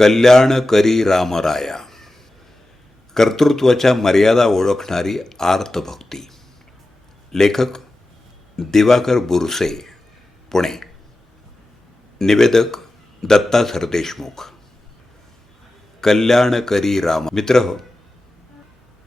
कल्याण करी रामराया. कर्तृत्वाच्या मर्यादा ओळखणारी आर्तभक्ती. लेखक दिवाकर बुरसे पुणे. निवेदक दत्ता सरदेशमुख. कल्याण करी राम मित्र हो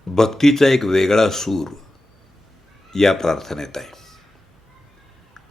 भक्तीचा एक वेगळा सूर या प्रार्थनेत आहे.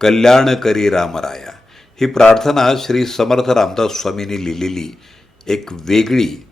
कल्याण करी रामराया. ही प्रार्थना श्री समर्थ रामदास स्वामींनी लिहिलेली एक वेगळी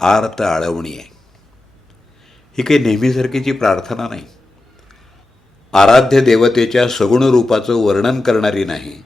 आर्त आळवणी आहे. ही काही नेहमीसारखीची प्रार्थना नाही. आराध्य देवतेच्या सगुण रूपाचं वर्णन करणारी नाही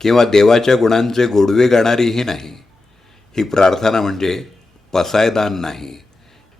किंवा देवाच्या गुणांचे गोडवे गाणारीही नाही. ही प्रार्थना म्हणजे पसायदान नाही.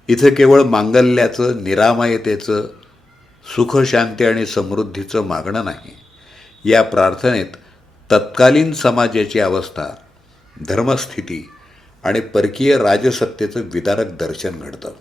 इथं केवळ मांगल्याचं निरामयतेचं सुखशांती आणि समृद्धीचं मागणं नाही. या प्रार्थनेत तत्कालीन समाजाची अवस्था धर्मस्थिती आणि परकीय राजसत्तेचं विदारक दर्शन घडतं.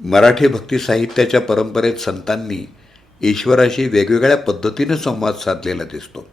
मराठी भक्ती साहित्याच्या परंपरेत संतांनी ईश्वराशी वेगवेगळ्या पद्धतीनं संवाद साधलेला दिसतो.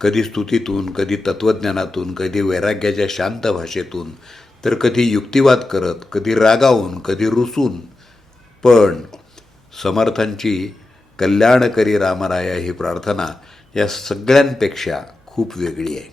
कधी स्तुतीतून कधी तत्त्वज्ञानातून कधी वैराग्याच्या शांत भाषेतून तर कधी युक्तिवाद करत कधी रागावून कधी रुसून. पण समर्थांची कल्याणकरी रामराया ही प्रार्थना या सगळ्यांपेक्षा खूप वेगळी आहे.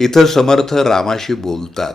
इथं समर्थ रामाशी बोलतात.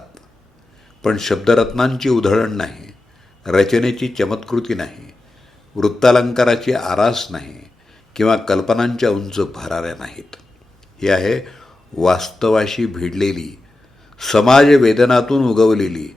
पण शब्दरत्नांची उधळण नाही रचनेची चमत्कृती नाही वृत्तालंकाराची आरास नाही किंवा कल्पनांच्या उंच भराऱ्या नाहीत. ही आहे वास्तवाशी भिडलेली समाज वेदनातून उगवलेली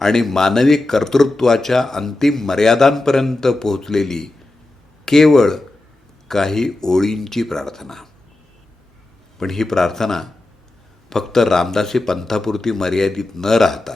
आणि मानवी कर्तृत्वाच्या अंतिम मर्यादांपर्यंत पोहोचलेली केवळ काही ओळींची प्रार्थना. पण ही प्रार्थना फक्त रामदासी पंथापुरती मर्यादित न राहता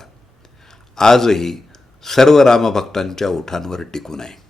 आजही सर्व रामभक्तांच्या ओठांवर टिकून आहे.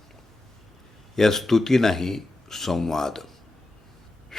या स्तुती नाही संवाद.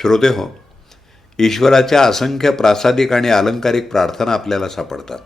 श्रोते हो ईश्वराच्या असंख्य प्रासादिक आणि अलंकारिक प्रार्थना आपल्याला सापडतात.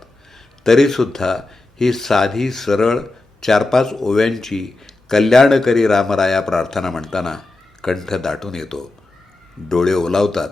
तरीसुद्धा ही साधी सरळ चार पाच ओव्यांची कल्याणकरी रामराया प्रार्थना म्हणताना कंठ दाटून येतो. डोळे ओलावतात.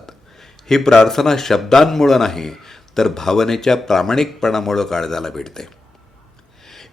ही प्रार्थना शब्दांमुळं नाही तर भावनेच्या प्रामाणिकपणामुळं काळजाला भेटते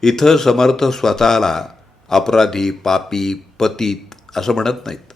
इथं समर्थ स्वतःला अपराधी पापी पतीत असं म्हणत नाहीत.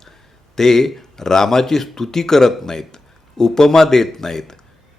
ते रामाची स्तुती करत नाहीत उपमा देत नाहीत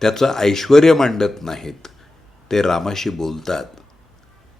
त्याचं ऐश्वर मांडत नाहीत. ते रामाशी बोलतात.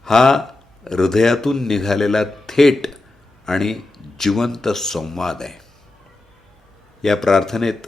हा हृदयातून निघालेला थेट आणि जिवंत संवाद आहे. या प्रार्थनेत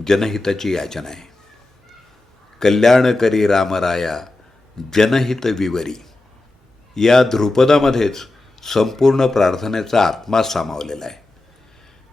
जनहिताची याचना आहे. कल्याणकरी रामराया जनहित विवरी. या ध्रुपदामध्येच संपूर्ण प्रार्थनेचा आत्मा सामावलेला आहे.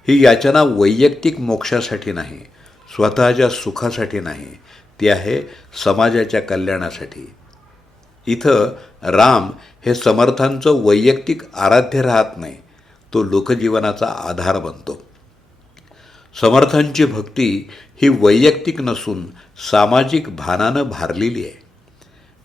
ही याचना वैयक्तिक मोक्षासाठी नाही स्वतःच्या सुखासाठी नाही ती आहे समाजाच्या कल्याणासाठी. इथं राम हे समर्थांचं वैयक्तिक आराध्य राहत नाही तो लोकजीवनाचा आधार बनतो. समर्थांची भक्ती ही वैयक्तिक नसून सामाजिक भानानं भारलेली आहे.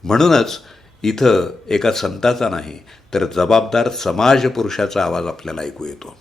म्हणूनच इथं एका संताचा नाही तर जबाबदार समाजपुरुषाचा आवाज आपल्याला ऐकू येतो.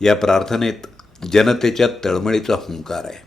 या प्रार्थनेत जनतेच्या तळमळीचा हुंकार आहे.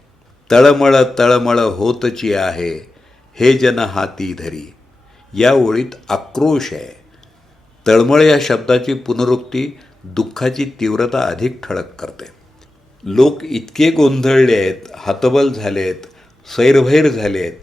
तळमळ तळमळ होतची आहे हे जन हाती धरी. या ओळीत आक्रोश आहे. तळमळ या शब्दाची पुनरुक्ती दुःखाची तीव्रता अधिक ठळक करते. लोक इतके गोंधळले आहेत हतबल झाले आहेत सैरभैर झाले आहेत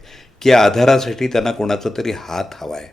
की आधारासाठी त्यांना कोणाचा तरी हात हवा आहे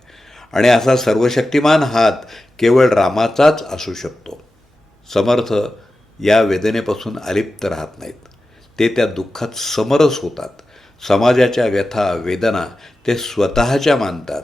आणि असा सर्वशक्तिमान हात केवळ रामाचाच असू शकतो. समर्थ या वेदनेपासून अलिप्त राहत नाहीत. ते त्या दुःखात समरस होतात. समाजाच्या व्यथा वेदना ते स्वतःच्या मानतात.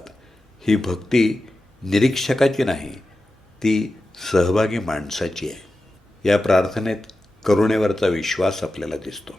ही भक्ती निरीक्षकाची नाही ती सहभागी माणसाची आहे. या प्रार्थनेत करुणेवरचा विश्वास आपल्याला दिसतो.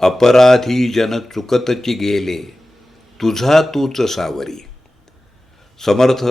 अपराधी जन चुकतची गेले तुझा तूच सावरी. समर्थ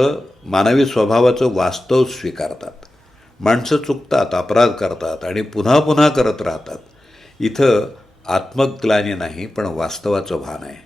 मानवी स्वभावाचं वास्तव स्वीकारतात. माणसं चुकतात अपराध करतात आणि पुन्हा पुन्हा करत राहतात. इथं आत्मग्लानी नाही पण वास्तवाचं भान आहे.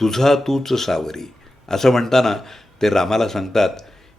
तुझा तूच सावरी. असं म्हणताना ते रामाला सांगतात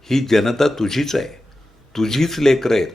ही जनता तुझीच आहे. तुझीच लेकरं आहेत.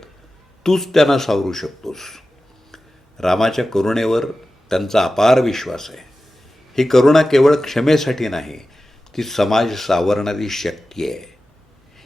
तूच त्यांना सावरू शकतोस. रामाच्या करुणेवर त्यांचा अपार विश्वास आहे. ही करुणा केवळ क्षमेसाठी नाही ती समाज सावरणारी शक्ती आहे.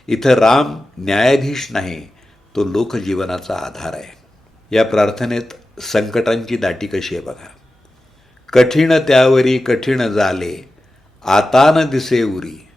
इथं राम न्यायाधीश नाही तो लोकजीवनाचा आधार आहे. या प्रार्थनेत संकटांची दाटी कशी आहे बघा. कठीण त्यावरी कठीण झाले आता न दिसे उरी.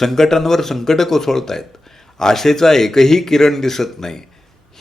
संकटांवर संकट कोसळत आहेत आशेचा एकही किरण दिसत नाही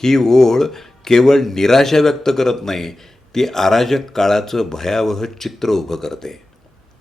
ही ओळ केवळ निराशा व्यक्त करत नाही ती अराजक काळाचं भयावह चित्र उभं करते.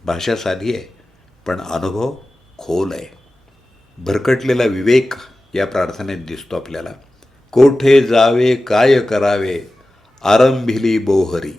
भाषा साधी आहे पण अनुभव खोल आहे. भरकटलेला विवेक या प्रार्थनेत दिसतो आपल्याला. कोठे जावे काय करावे आरंभिली बोहरी.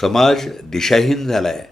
समाज दिशाहीन झाला आहे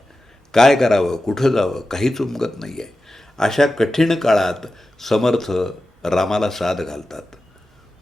काय करावं कुठं जावं काहीच उमगत नाही आहे अशा कठीण काळात समर्थ रामाला साथ घालतात.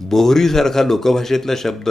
बोहरीसारखा लोकभाषेतला शब्द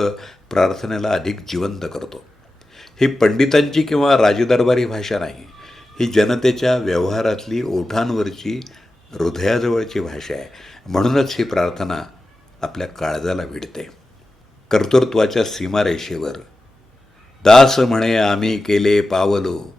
प्रार्थनेला अधिक जिवंत करतो. ही पंडितांची किंवा राजदरबारी भाषा नाही ही जनतेच्या व्यवहारातली ओठांवरची हृदयाजवळची भाषा आहे. म्हणूनच ही प्रार्थना आपल्या काळजाला भिडते. कर्तृत्वाच्या सीमारेषेवर दास म्हणे आम्ही केले पावलो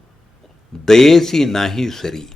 दयेची नाही सरी.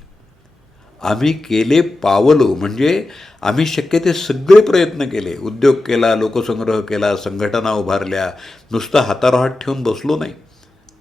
आम्ही केले पावलो म्हणजे आम्ही शक्य ते सगळे प्रयत्न केले. उद्योग केला लोकसंग्रह केला संघटना उभारल्या नुसतं हातावर हात ठेवून बसलो नाही.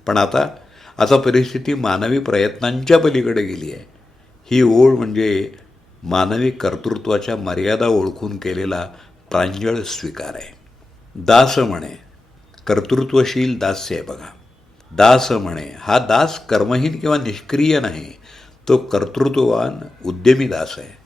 पण आता आता परिस्थिती मानवी प्रयत्नांच्या पलीकडे गेली आहे. ही ओळ म्हणजे मानवी कर्तृत्वाच्या मर्यादा ओळखून केलेला प्रांजळ स्वीकार आहे. दास म्हणे कर्तृत्वशील दास्य आहे बघा. दास म्हणे हा दास कर्महीन किंवा निष्क्रिय नाही तो कर्तृत्ववान उद्यमी दास आहे.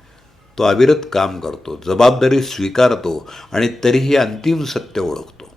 तो अविरत काम करतो जबाबदारी स्वीकारतो आणि तरीही अंतिम सत्य ओळखतो.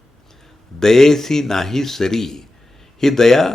दयेसी नाही सरी ही दया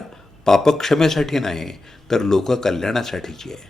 पापक्षमेसाठी नाही तर लोककल्याणासाठीची आहे.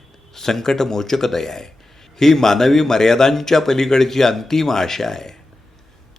संकटमोचक दया आहे. ही मानवी मर्यादांच्या पलीकडची अंतिम आशा आहे.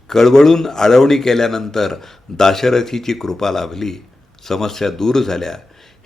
कळवळून आळवणी केल्यानंतर दाशरथीची कृपा लाभली समस्या दूर झाल्या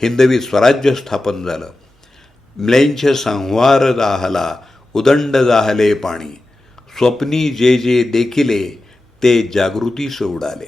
हिंदवी स्वराज्य स्थापन झालं म्लेंछ संहार जाहला उदंड जाहले पाणी स्वप्नी जे जे देखिले ते जागृती उडाले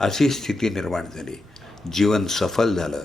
अशी स्थिती निर्माण झाली जीवन सफल झालं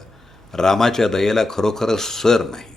रामाच्या दयेला खरोखरच सर नाही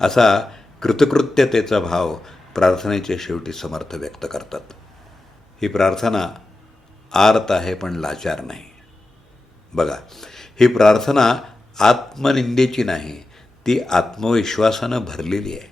असा कृतकृत्यतेचा भाव प्रार्थनेच्या शेवटी समर्थ व्यक्त करतात ही प्रार्थना आर्त आहे पण लाचार नाही बघा ही प्रार्थना आत्मनिंदेची नाही ती आत्मविश्वासानं भरलेली आहे.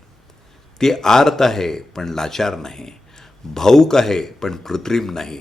ती आर्त आहे पण लाचार नाही. भाऊक आहे पण कृत्रिम नाही.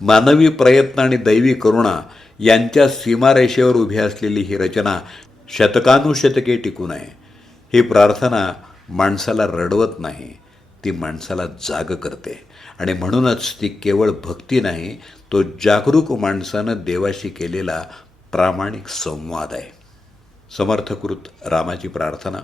मानवी प्रयत्न आणि दैवी करुणा यांच्या सीमारेषेवर उभी असलेली ही रचना शतकानुशतके टिकून आहे. ही प्रार्थना माणसाला रडवत नाही ती माणसाला जाग करते. आणि म्हणूनच ती केवळ भक्ती नाही तो जागरूक माणसानं देवाशी केलेला प्रामाणिक संवाद आहे. समर्थकृत रामाची प्रार्थना.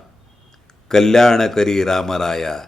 कल्याण करी रामराया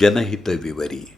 जनहित विवरी.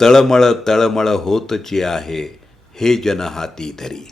तळमळ तळमळ होतची आहे हे जन हाती धरी.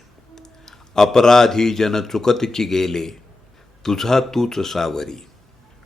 अपराधी जन चुकतची गेले तुझा तूच सावरी.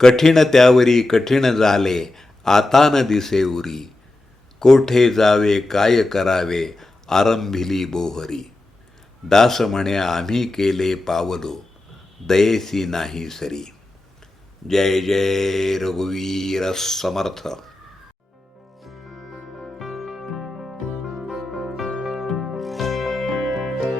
कठीण त्यावरी कठीण झाले आता न दिसे उरी. कोठे जावे काय करावे आरंभिली बोहरी. दास म्हणे आम्ही केले पावलो. दयेसी नाही सरी. जय जय रघुवीर समर्थ.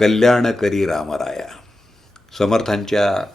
कल्याणकरी रामराया. समर्थांच्या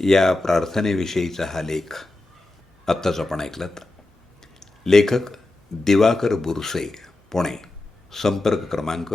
या प्रार्थनेविषयीचा हा लेख आत्ताच आपण ऐकलात. लेखक दिवाकर बुरसे पुणे. संपर्क क्रमांक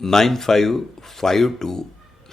nine five five two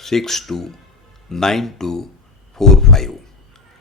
six two nine two four five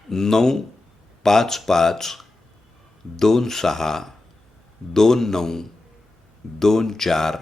नऊ पाच पाच दोन सहा दोन नऊ दोन चार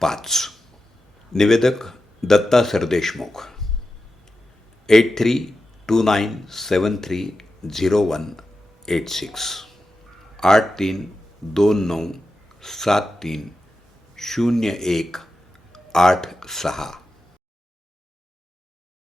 पाच. निवेदक Datta Sardeshmukh. Eight three two nine seven three zero one eight six. आठ तीन दोन नऊ सात तीन शून्य एक आठ सहा.